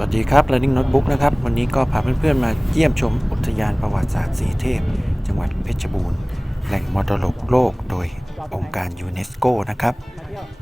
วัสดีครับ Learning Notebook นะครับ วันนี้ก็พาเพื่อนๆมาเยี่ยมชมอุทยานประวัติศาสตร์สีเทพ จังหวัดเพชรบูรณ์ แหล่งมรดกโลกโดยองค์การยูเนสโกนะครับ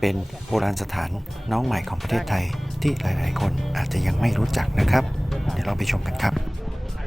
เป็นโบราณสถานน้องใหม่ของประเทศไทยที่หลายๆ คนอาจจะยังไม่รู้จักนะครับ เดี๋ยวเราไปชมกันครับ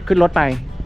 ขึ้นรถไป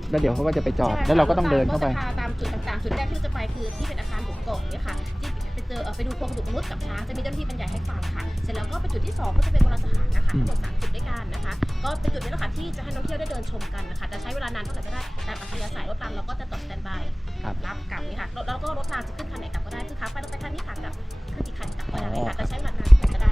แล้วเดี๋ยวเขาก็จะไปจอด แล้วเราก็ต้องเดินเข้าไปรจะพตามจุดต่างๆ จุดแรกที่เราจะไปคือที่เป็นอาคารบุกโกะเนี่ยค่ะที่ไปเจอเอ่อไปดูโครงกระดูกมนุษย์กับช้างจะมีเจ้าหน้าที่บรรยายให้ฟังค่ะ เสร็จแล้วก็ไปจุดที่สองก็จะเป็นโบราณสถานนะคะอืมทั้งหมดสามจุดด้วย กันนะคะ ก็เป็นจุดนี้แหละค่ะที่จะให้นักท่องเที่ยวได้เดินชมกันนะคะจะใช้เวลานานเท่าไหร่ก็ได้ตามอัธยาศัยรถรางเราก็จะจอดสแตนบายครับ รับกลับนี่ค่ะแล้วแล้วก็รถรางจะขึ้นคันไหนกลับก็ได้คือขาไปรถไปคันนี้ขากลับขึ้นอีกคันกลับก็ได้ค่ะจะใช้เวลานานเท่าไหร่ก็ได้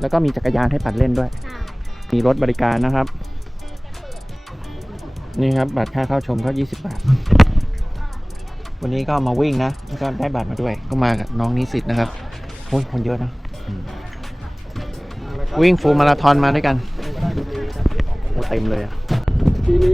แล้วก็มีจักรยานให้ปั่นเล่นด้วย ใช่มีรถบริการนะครับ นี่ครับบัตรค่าเข้าชมก็20 บาท วันนี้ก็มาวิ่งนะแล้วก็ได้บัตรมาด้วย ก็มากับน้องนิสิตนะครับโอ้ยคนเยอะนะอืม วิ่งฟูลมาราธอนมาด้วยกันโอ้เต็มเลยอะ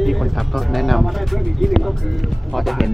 พี่คนขับก็แนะนำพอจะเห็น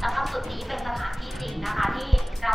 แล้วก็จุดนี้เป็นสถานที่จริงนะคะที่เรา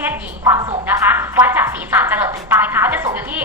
เพศหญิงความสูงนะคะวัดจากศีรษะจรดถึงปลายเท้าจะสูงอยู่ที่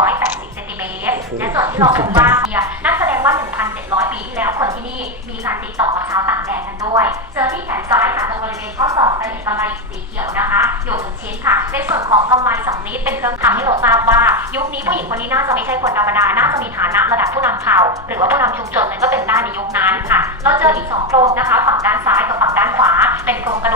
180เซนติเมตรและส่วนที่เราพบว่าเนี่ยนั่นแสดงว่า 1,700 ปีที่แล้วคนที่นี่มีการติดต่อกับชาวต่างแดนกันด้วย เจอที่แขนซ้ายค่ะตรงบริเวณข้อศอกจะเห็นกำไมสีเขียวนะคะอยู่หนึ่งชิ้นค่ะในส่วนของกำไมสองนี้เป็นเครื่องทำให้เราทราบว่า ยุคนี้ผู้หญิงคนนี้น่าจะไม่ใช่คนธรรมดาน่าจะมีฐานะระดับผู้นำเผ่า หรือว่าผู้นำชุมชนเลยก็เป็นได้ในยุคนั้นค่ะ เราเจออีกสองโครงนะคะ ฝั่งด้านซ้ายกับฝั่งด้านขวา เป็นโครงกระดูก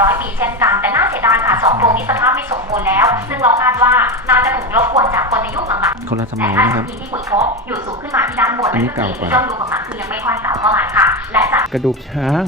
มนุษย์1,700 ปีเช่นกัน แต่น่าเสียดายค่ะสองโครงนี้สภาพไม่สมบูรณ์แล้ว ซึ่งเราคาดว่าน่าจะถูกรบกวนจากคนในยุคหลังๆคนละสแต่มัยถ้านะครับทีที่ขุดพบอยู่สูงขึ้นมาที่ด้านบนอันนี้นั่นคือเก่ากว่าสิ่งที่ต้องดูของหลังคือยังไม่ค่อยเก่าเท่าไหร่ค่ะ และจากกระดูกช้าง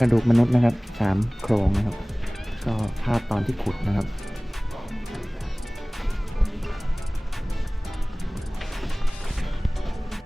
กระดูกมนุษย์นะครับสามโครงนะครับ ก็ภาพตอนที่ขุดนะครับ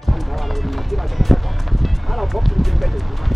ร้านของพี่น้องนะครับสีเทพตัวอาคารจะสร้างด้วยอิฐไม่สองปูนนะคะแล้วก็ตัวฐานจะใช้เป็นศิลาแรงน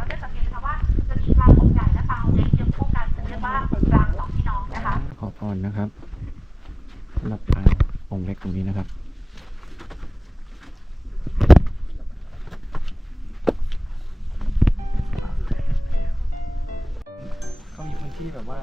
ราจะสังเกตนะคะว่าจะมีรางองค์ใหญ่และปางเล็กยังคู่กันซึ่งเรียกว่ารางสองพี่น้องนะคะขอพรนะครับสำหรับทางองค์เล็กตรงนี้นะครับ ที่แบบว่า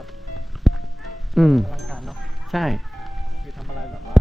อืม อลังการเนาะใช่ คือทำอะไรแบบว่า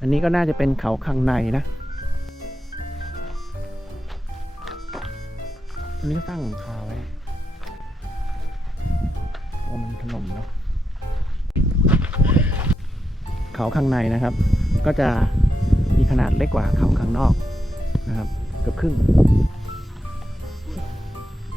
อันนี้ก็น่าจะเป็นเขาข้างในนะ อันนี้ก็ตั้งหลังคาไว้ว่ามันถล่มเนาะ เขาข้างในนะครับ ก็จะมีขนาดเล็กกว่าเขาข้างนอกนะครับ เกือบครึ่ง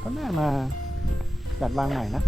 ก็น่ามา จัดวางใหม่นะ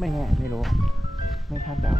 ไม่แน่ไม่รู้ ไม่คาดเดา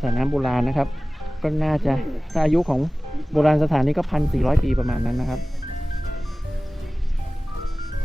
สระน้ำโบราณนะครับ ก็น่าจะถ้าอายุของโบราณสถานนี้ก็พันสี่ร้อยปีประมาณนั้นนะครับ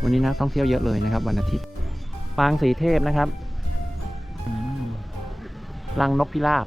วันนี้นักท่องเที่ยวเยอะเลยนะครับ วันอาทิตย์ ปางสีเทพนะครับรังนกพิราบ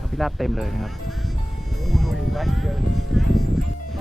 นกพิราบเต็มเลยนะครับ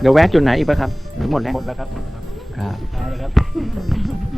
เดี๋ยวแวะจุดไหนอีกปะครับหรือหมดแล้วหมดแล้วครับครับเอาเลยครับ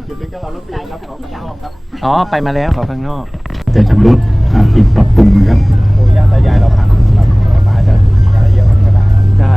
จุดนี้ก็เอารถเปลี่ยนครับเขาข้างนอกครับอ๋อไปมาแล้วขอข้างนอกแต่ชำรุดอ่าผิดปรับปรุงนะครับปู่ย่าตายายเราผ่านแบบมาจะอะไรเยอะมันก็ได้ใช่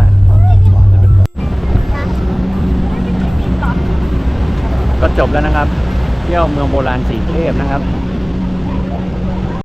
ก็จบแล้วนะครับ เที่ยวเมืองโบราณสีเทพนะครับ